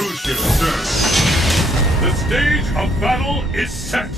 cruise ship, sir. The stage of battle is set.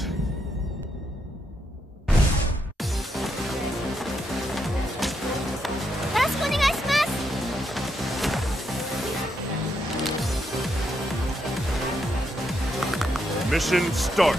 Mission start.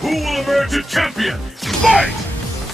Who will emerge a champion? Fight!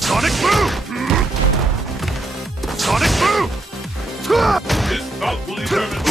Sonic Boom! Sonic Boom! This bout will determine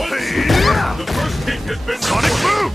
the first kick has been Sonic Boom!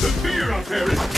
The fear out there is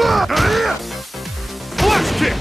Flash kick!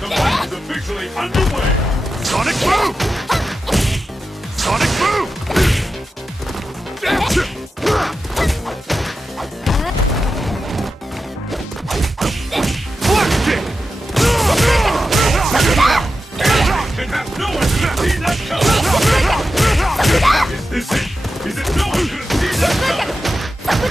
The fight is officially underway!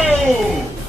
Gol!